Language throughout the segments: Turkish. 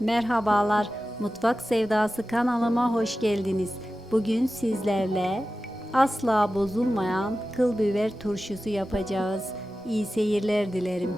Merhabalar, Mutfak Sevdası kanalıma hoş geldiniz. Bugün sizlerle asla bozulmayan kıl biber turşusu yapacağız. İyi seyirler dilerim.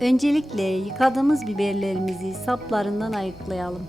Öncelikle yıkadığımız biberlerimizi saplarından ayıklayalım.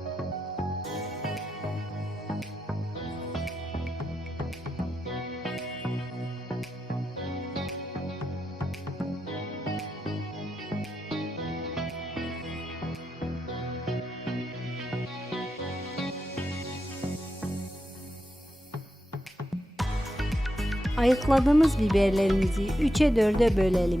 Ayıkladığımız biberlerimizi 3'e 4'e bölelim.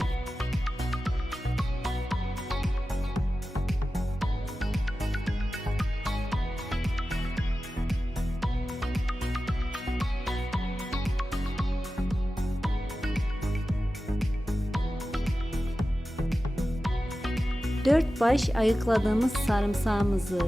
Dört baş ayıkladığımız sarımsağımızı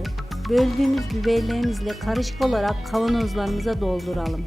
böldüğümüz biberlerimizle karışık olarak kavanozlarımıza dolduralım.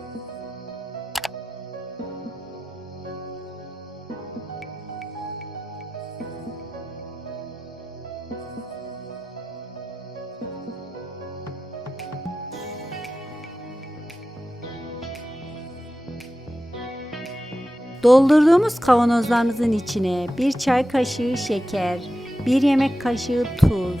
Doldurduğumuz kavanozlarımızın içine bir çay kaşığı şeker, bir yemek kaşığı tuz,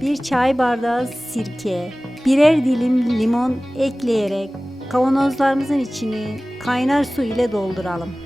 bir çay bardağı sirke, birer dilim limon ekleyerek kavanozlarımızın içini kaynar su ile dolduralım.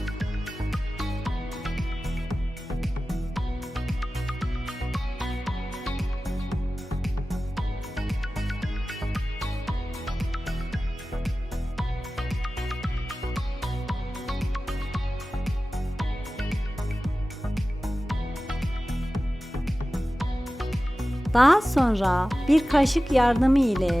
Daha sonra bir kaşık yardımı ile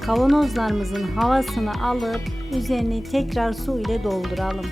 kavanozlarımızın havasını alıp üzerini tekrar su ile dolduralım.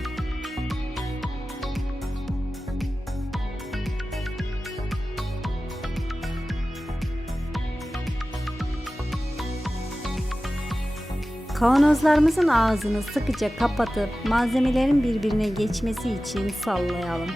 Kavanozlarımızın ağzını sıkıca kapatıp malzemelerin birbirine geçmesi için sallayalım.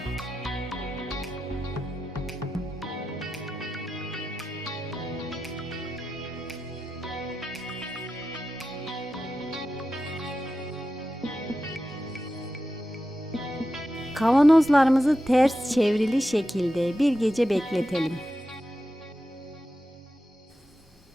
Kavanozlarımızı ters çevrili şekilde bir gece bekletelim.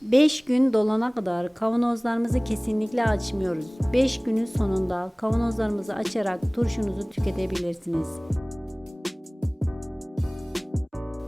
5 gün dolana kadar kavanozlarımızı kesinlikle açmıyoruz. 5 günün sonunda kavanozlarımızı açarak turşunuzu tüketebilirsiniz.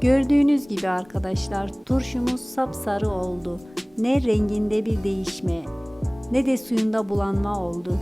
Gördüğünüz gibi arkadaşlar turşumuz sapsarı oldu. Ne renginde bir değişme ne de suyunda bulanma oldu.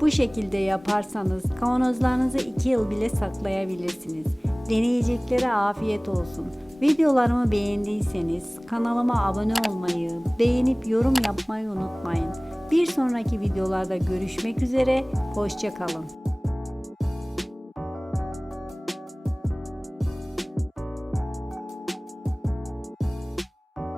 Bu şekilde yaparsanız kavanozlarınızı 2 yıl bile saklayabilirsiniz. Deneyeceklere afiyet olsun. Videolarımı beğendiyseniz kanalıma abone olmayı, beğenip yorum yapmayı unutmayın. Bir sonraki videolarda görüşmek üzere, hoşçakalın.